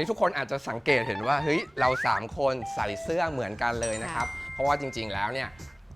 นี้ทุกคนอาจจะสังเกตเห็นว่าเฮ้ยเรา 3 คนใส่เสื้อเหมือนกันเลยนะครับ เพราะว่าจริง ๆ แล้วเนี่ย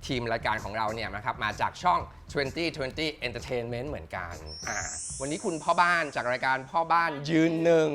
ทีมรายการของเราเนี่ยนะครับมาจากช่อง 2020 Entertainment เหมือนกันอ่าวันนี้คุณพ่อบ้านจากรายการพ่อบ้านยืนหนึ่ง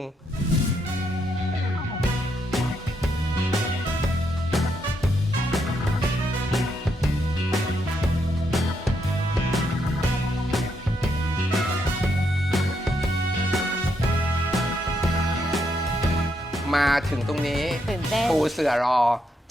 มาถึงตรงนี้ตื่นเต้น ปูเสือรอ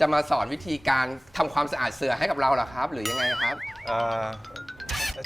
จะมาสอนวิธีการทำความสะอาดเสือให้กับเราเหรอครับ หรือยังไงครับ อ่า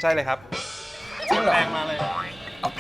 ใช่เลยครับ จริงเหรอแปลงมาเลย เอา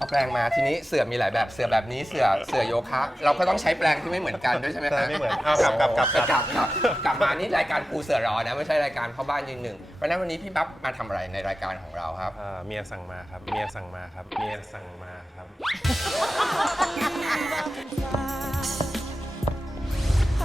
เอาแปลงมาทีนี้เสือมีหลายแบบเสือแบบนี้เสือเสือโยคะเราก็ต้องใช้แปลงที่ไม่เหมือนกันด้วยใช่ไหมใช่ฮะไม่เหมือนเอากลับกลับกลับกลับกลับกลับมานี่รายการปูเสือรอนะไม่ใช่รายการพ่อบ้านยืนหนึ่งเพราะฉะนั้นวันนี้พี่ปั๊บมาทำอะไรในรายการของเราครับ อ่าเมียสั่งมาครับเมียสั่งมาครับเมียสั่งมาครับ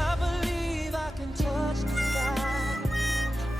I believe I can touch the sky.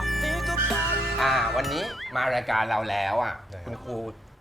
I think about it. อ่า วันนี้มารายการเราแล้วอะ ได้ครับ คุณครู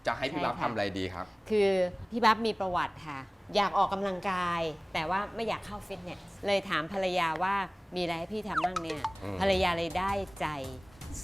จะให้พี่ปั๊บใช่ค่ะทำอะไรดีครับ คือพี่บับมีประวัติค่ะ อยากออกกำลังกาย แต่ว่าไม่อยากเข้าฟิตเนสเลยถามภรรยาว่ามีอะไรให้พี่ทำบ้างเนี่ย อืม ภรรยาเลยได้ใจ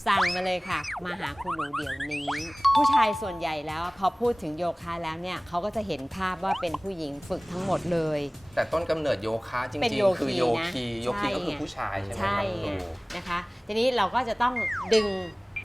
สั่งมาเลยค่ะ มาหาคุณหนูเดี๋ยวนี้ ผู้ชายส่วนใหญ่แล้วพอพูดถึงโยคะแล้วเนี่ยเขาก็จะเห็นภาพว่าเป็นผู้หญิงฝึกทั้งหมดเลย แต่ต้นกำเนิดโยคะจริเป็นงโยๆคือคีโยนะคีโยคีใช่ก็คือไง ผู้ชายใช่ไหมคใช่รับไงครูนะคะ ทีนี้เราก็จะต้องดึง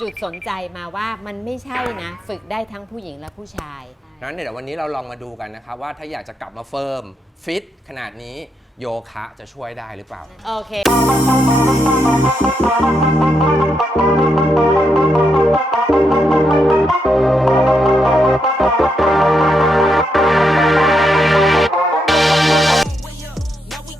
จุดสนใจมาว่ามันไม่ใช่นะ ฝึกได้ทั้งผู้หญิงและผู้ชาย นั้นเดี๋ยววันนี้เราลองมาดูกันนะครับว่าถ้าอยากจะกลับมาเฟิร์มฟิตขนาดนี้โยคะจะช่วยได้หรือเปล่า โอเค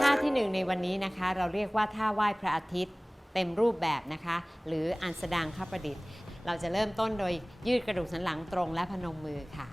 ท่าที่หนึ่งในวันนี้นะคะ เราเรียกว่าท่าไหว้พระอาทิตย์ เต็มรูปแบบนะคะ หรืออันสดางข้าประดิษฐ์ เราจะเริ่มต้นโดยยืดกระดูกสันหลังตรงและพนมมือค่ะ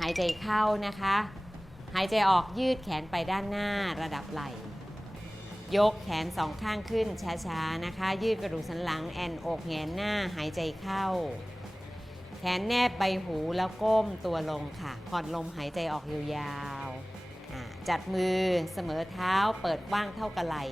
หายใจเข้านะคะ หายใจออกยืดแขนไปด้านหน้าระดับไหล่ยกแขนสองข้างขึ้นช้าๆนะคะ ยืดกระดูกสันหลังแอนอกแงนหน้าหายใจเข้า แขนแนบใบหูแล้วก้มตัวลงค่ะผ่อนลมหายใจออกยาวๆจัดมือเสมอเท้าเปิดว้างเท่ากระไหล่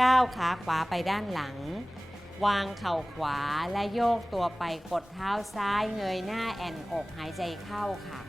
ก้าวขาขวาไปด้านหลัง วางเข่าขวาและโยกตัวไปกดเท้าซ้ายเงยหน้าแอนอกหายใจเข้าค่ะ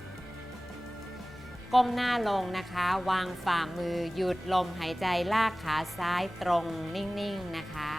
ก้มหน้าลงนะคะ วางฝ่ามือหยุดลมหายใจลากขาซ้ายตรงนิ่งๆนะคะ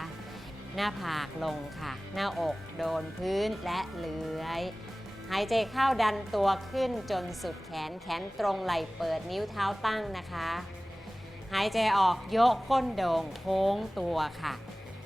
หน้าผากลงค่ะ หน้าอกโดนพื้นและเลื้อยหายใจเข้าดันตัวขึ้นจนสุดแขนแขนตรงไหล่เปิดนิ้วเท้าตั้งนะคะ หายใจออกยกก้นโด่งโค้งตัวค่ะ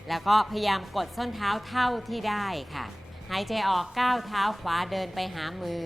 แล้วก็พยายามกดส้นเท้าเท่าที่ได้ค่ะ หายใจออกก้าวเท้าขวาเดินไปหามือ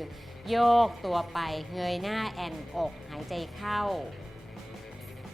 โยกตัวไปเงยหน้าแอนอก หายใจเข้า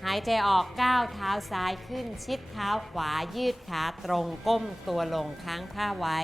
หายใจออกก้าวเท้าซ้ายขึ้นชิดเท้าขวายืดขาตรงก้มตัวลงค้างผ้าไว้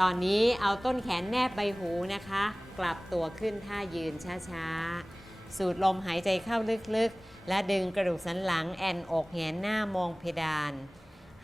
ตอนนี้เอาต้นแขนแนบใบหูนะคะ กลับตัวขึ้นท่ายืนช้าๆสูดลมหายใจเข้าลึกๆ และดึงกระดูกสันหลังแอนอกแหนหน้ามองเพดาน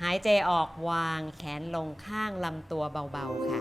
หายใจออกวางแขนลงข้างลำตัวเบาๆค่ะ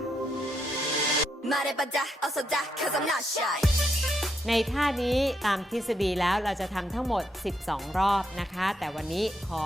ในท่านี้ตามทฤษฎีแล้วเราจะทำทั้งหมด 12 รอบนะคะ แต่วันนี้ขอ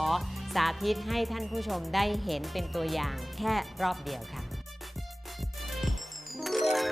สาธิตให้ท่านผู้ชมได้เห็นเป็นตัวอย่างแค่รอบเดียวค่ะ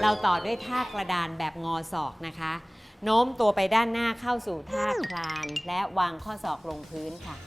เราต่อด้วยท่ากระดานแบบงอศอกนะคะ โน้มตัวไปด้านหน้าเข้าสู่ท่าคลาน และวางข้อศอกลงพื้นค่ะ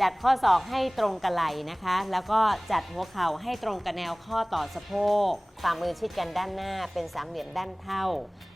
จัดข้อศอกให้ตรงกับไหล่นะคะ แล้วก็จัดหัวเข่าให้ตรงกับแนวข้อต่อสะโพกฝ่ามือชิดกันด้านหน้าเป็นสามเหลี่ยมด้านเท่า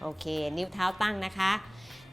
โอเค นิ้วเท้าตั้งนะคะ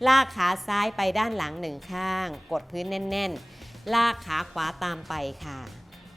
ลากขาซ้ายไปด้านหลังหนึ่งข้าง กดพื้นแน่น ๆ ลากขาขวาตามไปค่ะ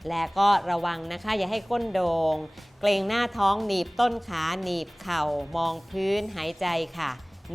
และก็ระวังนะคะ อย่าให้ก้นโดง่งเกรงหน้าท้องหนีบต้นขาหนีบเข่ามองพื้นหายใจค่ะ 1 2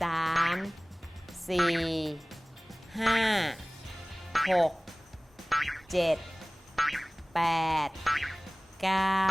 3 4ห้าหกเจ็ดแปดเก้า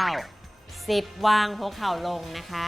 สิบวางหัวเข่าลงนะคะ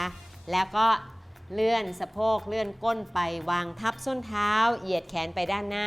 แล้วก็เลื่อนสะโพกเลื่อนก้นไปวางทับส้นเท้า เหยียดแขนไปด้านหน้า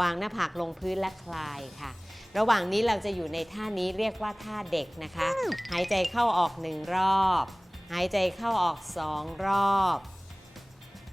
วางหน้าผากลงพื้นและคลายค่ะ ระหว่างนี้เราจะอยู่ในท่านี้เรียกว่าท่าเด็กนะคะ หายใจเข้าออกหนึ่งรอบ หายใจเข้าออกสองรอบ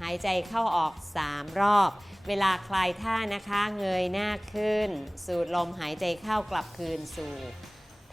หายใจเข้าออก3รอบ เวลาคลายท่านะคะเงยหน้าขึ้น สูดลมหายใจเข้ากลับคืนสู่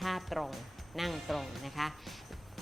ท่าตรงนั่งตรงนะคะ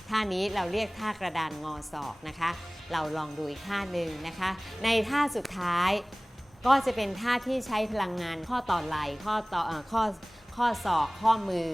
ท่านี้เราเรียกท่ากระดานงอศอกนะคะ เราลองดูอีกท่าหนึ่งนะคะ ในท่าสุดท้ายก็จะเป็นท่าที่ใช้พลังงานข้อต่อไหล่ข้อต่อข้อข้อศอกข้อมือ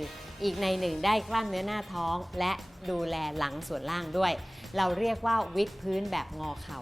อีกในหนึ่งได้กล้ามเนื้อหน้าท้อง และดูแลหลังส่วนล่างด้วย เราเรียกว่าวิดพื้นแบบงอเข่า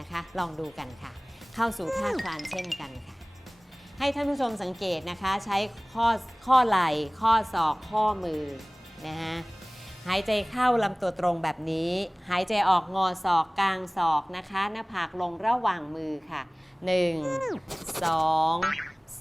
นะคะ ลองดูกันค่ะ เข้าสู่ท่าคลานเช่นกันค่ะ ให้ท่านผู้ชมสังเกตนะคะ ใช้ข้อข้อไหล่ ข้อศอก ข้อมือนะฮะหายใจเข้าลำตัวตรงแบบนี้ หายใจออกงอศอกกลางศอกนะคะ หน้าผากลงระหว่างมือค่ะ 1 2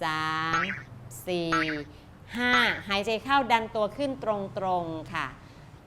3 4 5 หายใจเข้าดันตัวขึ้นตรงๆค่ะ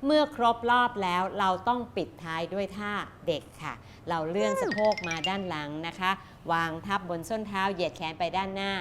เมื่อครบรอบแล้วเราต้องปิดท้ายด้วยท่าเด็กค่ะ เราเลื่อนสะโพกมาด้านหลังนะคะ วางทับบนส้นเท้าเหยียดแขนไปด้านหน้า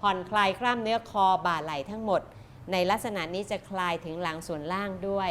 ผ่อนคลายกล้ามเนื้อคอบ่าไหล่ทั้งหมด ในลักษณะนี้จะคลายถึงหลังส่วนล่างด้วย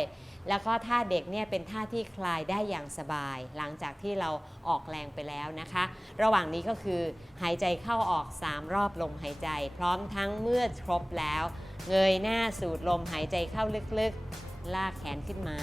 แล้วก็ท่าเด็กเนี่ยเป็นท่าที่คลายได้อย่างสบาย หลังจากที่เราออกแรงไปแล้วนะคะ ระหว่างนี้ก็คือหายใจเข้าออก 3 รอบลมหายใจ พร้อมทั้งเมื่อครบแล้ว เงยหน้าสูดลมหายใจเข้าลึกๆ ลากแขนขึ้นมา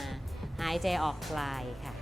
หายใจออกคลายค่ะ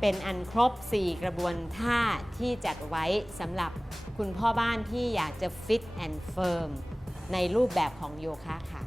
เป็นอันครบ 4 กระบวนท่าที่จัดไว้สำหรับคุณพ่อบ้านที่อยากจะฟิตแอนด์เฟิร์มในรูปแบบของโยคะค่ะ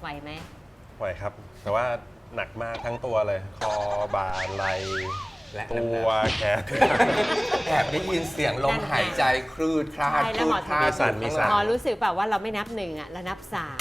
ไหวไหมไหวครับ แต่ว่าหนักมากทั้งตัวเลย คอบ่าไหลและตัวแขน แอบได้ยินเสียงลมหายใจคลืดคลาดใช่คแล้วลืหมดอคลาดมีสั่นมีสั่นพอรู้สึกแบบว่าเราไม่นับหนึ่งอะเรานับสาม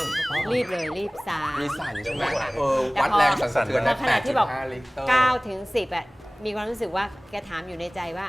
รีบเลยรีบสาม มีสั่นใช่ไหมค่ะเออแต่วัดพอแรงสั่นสะเทือนพได้อขณะที่บอก 8.5ลิตร9ถึง10อะมีความรู้สึกว่าแกถามอยู่ในใจว่า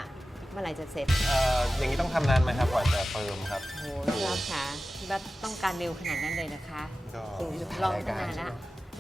เมื่อไหร่จะเสร็จเอ่ออย่างนี้ต้องทำนานไหมครับกว่าจะเฟิร์มครับ โอ้โหพี่รับค่ะ พี่รับต้องการเร็วขนาดนั้นเลยนะคะก็พรุ่งนี้จะรถ่าอยรายมาตั้กางรนานใช่แล้วไหม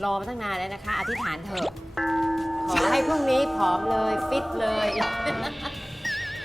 รอมาตั้งนานแล้วนะคะ อธิษฐานเถอะขอให้พรุ่งนี้ผอมเลยฟิตเลย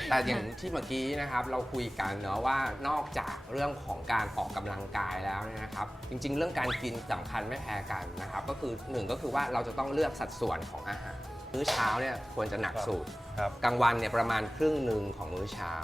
แต่อย่างที่เมื่อกี้นะครับเราคุยกันเนาะว่านอกจากเรื่องของการออกกำลังกายแล้วเนี่ยนะครับ จริง ๆ เรื่องการกินสำคัญไม่แพ้กันนะครับ ก็คือหนึ่งก็คือว่าเราจะต้องเลือกสัดส่วนของอาหารมื้อเช้าเนี่ยควรจะหนักสุดครับกลางวันเนี่ยประมาณครึ่งหนึ่งของมื้อเช้า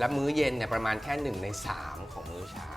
และมื้อเย็นเนี่ยประมาณแค่หนึ่งใน3 ของมื้อเช้า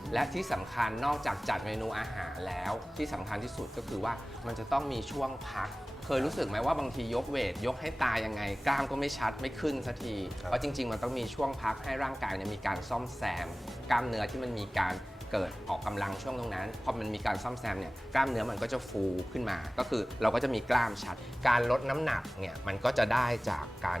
และที่สำคัญนอกจากจัดเมนูอาหารแล้ว ที่สำคัญที่สุดก็คือว่ามันจะต้องมีช่วงพัก เคยรู้สึกไหมว่าบางทียกเวท ยกให้ตายยังไง กล้ามก็ไม่ชัดไม่ขึ้นสักที เพราะจริง ๆ มันต้องมีช่วงพักให้ร่างกายเนี่ยมีการซ่อมแซม กล้ามเนื้อที่มันมีการ เกิดออกกำลังช่วงตรงนั้น พอมันมีการซ่อมแซมเนี่ยกล้ามเนื้อมันก็จะฟูขึ้นมา ก็คือเราก็จะมีกล้ามชัด การลดน้ำหนักเนี่ยมันก็จะได้จากการ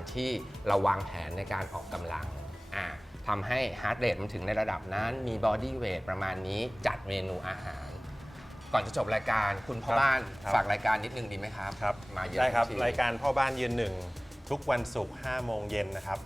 ที่เราวางแผนในการออกกำลังอ่าทำให้ฮาร์ดเรทมันถึงในระดับนั้น มีบอดี้เวทประมาณนี้จัดเมนูอาหาร ก่อนจะจบรายการคุณพ่อครับบ้านครับฝากรายการนิดนึงดีไหมครับครับมาเยอะได้ครับทีรายการพ่อบ้านยืนหนึ่งทุกวันศุกร์5โมงเย็นนะครับ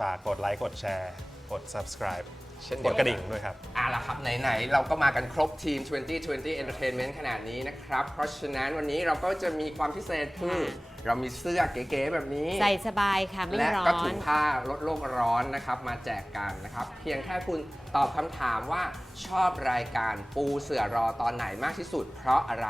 ฝากกดไลค์กดแชร์ กด subscribe เช่นกเดียดวกระดิ่งด้วยครับ อะละครับไหนๆ เราก็มากันครบทีม 2020 Entertainment ขนาดนี้นะครับ เพราะฉะนั้นวันนี้เราก็จะมีความพิเศษคือค่ะเรามีเสื้อเก๋ๆแบบนี้ ใส่สบายค่ะไม่และร้อก็ถุน งผ้าลดโลกร้อนนะครับ มาแจกกันนะครับ เพียงแค่คุณตอบคำถามว่าชอบรายการปูเสือรอตอนไหนมากที่สุด เพราะอะไร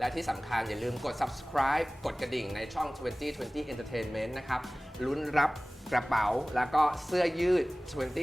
และที่สำคัญอย่าลืมกด subscribe กดกระดิ่งในช่อง 2020 Entertainment นะครับลุ้นรับ กระเป๋าแล้วก็เสื้อยืด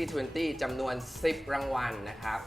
2020 จำนวน 10 รางวัลนะครับ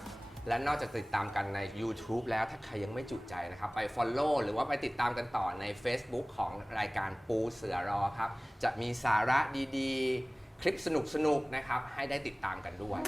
และนอกจากติดตามกันใน YouTube แล้วถ้าใครยังไม่จุใจนะครับ ไป Follow หรือว่าไปติดตามกันต่อใน Facebook ของรายการปูเสือรอครับ จะมีสาระดีๆ คลิปสนุกๆนะครับ ให้ได้ติดตามกันด้วย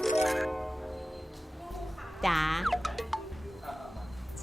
จ๋า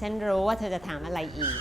ฉันรู้ว่าเธอจะถามอะไรอีก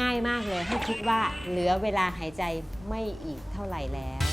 ง่ายมากเลยให้คิดว่าเหลือเวลาหายใจไม่อีกเท่าไหร่แล้ว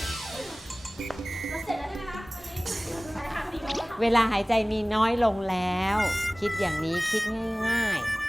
เวใช่ไหมคะวันนี้ใช้ค่ะสี่โมงเวลาหายใจมีน้อยลงแล้ว คิดอย่างนี้คิดง่าย ๆ